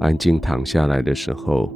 安静躺下来的时候，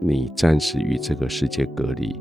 你暂时与这个世界隔离，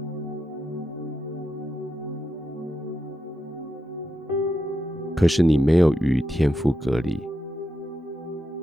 可是你没有与天父隔离，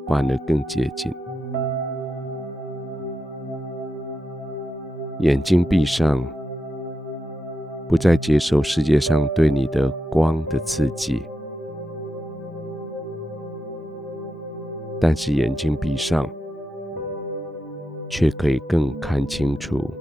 反而更接近。眼睛闭上，不再接受世界上对你的光的刺激，但是眼睛闭上，却可以更看清楚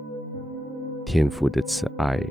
天父的慈爱、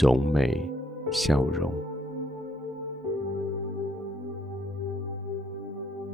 荣美、笑容。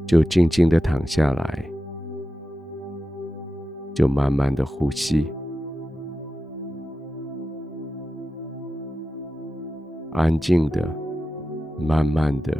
就静静的躺下来，就慢慢的呼吸，安静的、慢慢的，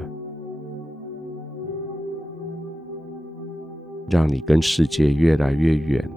让你跟世界越来越远，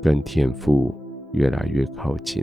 跟天父越来越靠近。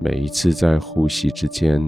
每一次在呼吸之间，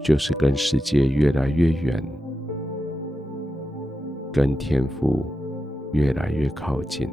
就是跟世界越来越远，跟天父越来越靠近。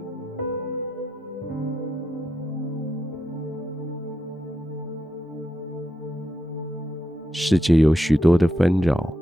世界有许多的纷扰，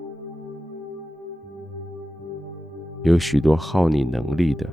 有许多耗你能力的，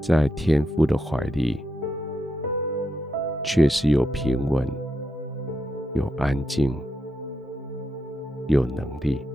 在天父的怀里。确实有平稳，有安静，有能力。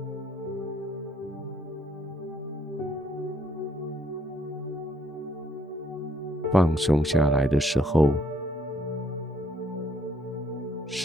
放松下来的时候，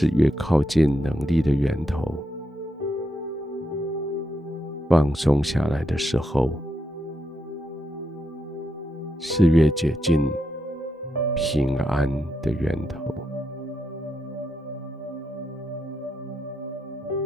是越靠近能力的源头；放松下来的时候，是越接近。平安的源头，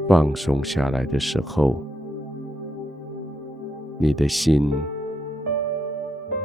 放松下来的时候，你的心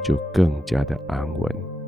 就更加的安稳。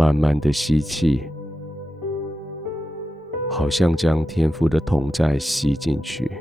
慢慢的吸气，好像将天父的同在吸进去。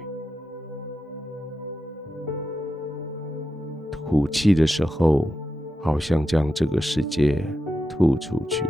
吐气的时候，好像将这个世界吐出去。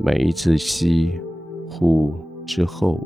每一次吸、呼之后，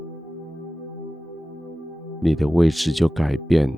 你的位置就改变，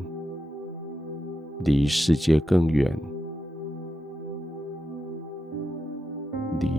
离世界更远，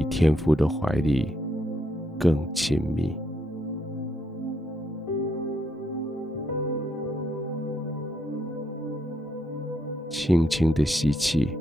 天父的怀里更亲密。轻轻的吸气，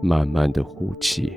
慢慢的呼气，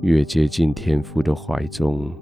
越接近天父的怀中，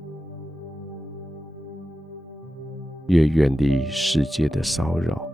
越远离世界的骚扰，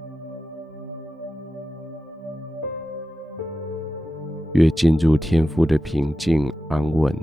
越进入天父的平静安稳。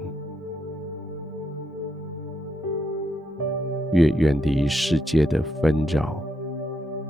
越远离世界的纷扰、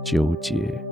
纠结，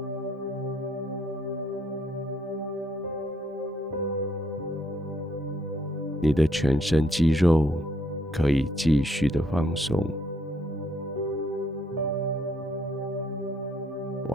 你的全身肌肉可以继续的放松，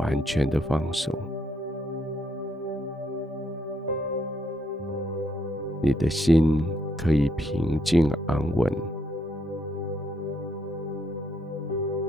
完全的放松，你的心可以平静安稳。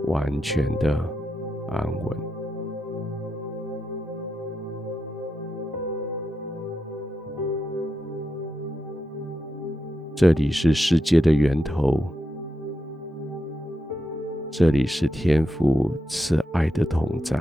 完全的安稳。这里是世界的源头，这里是天父慈爱的同在，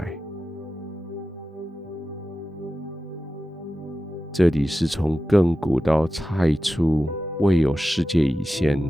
这里是从亘古到太初未有世界以前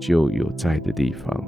就有在的地方。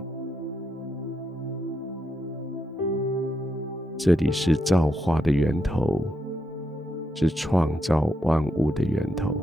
这里是造化的源头，是创造万物的源头。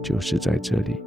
就是在这里，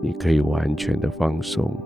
你可以完全的放松，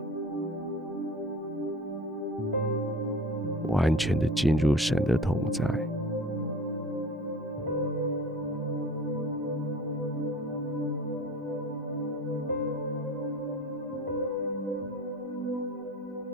完全的进入神的同在。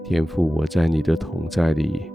天父，我在你的同在里，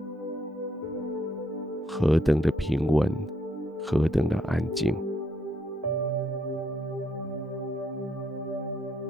何等的平稳，何等的安静。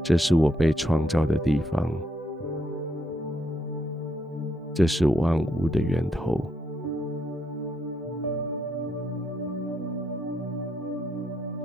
这是我被创造的地方，这是万物的源头。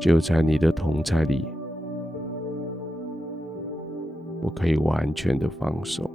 就在你的同在里，我可以完全的放手。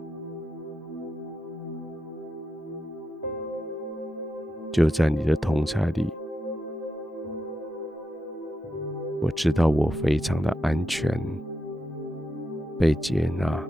就在你的同在里，我知道我非常的安全，被接纳。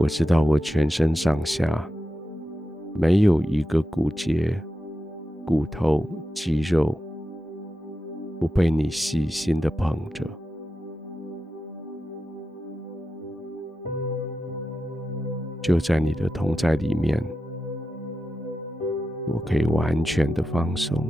我知道我全身上下没有一个骨节、骨头、肌肉不被你细心的捧着。就在你的同在里面。我可以完全的放松，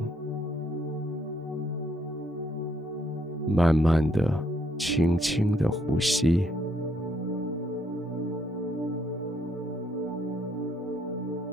慢慢的、轻轻的呼吸，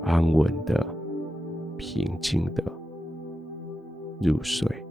安稳的、平静的入睡。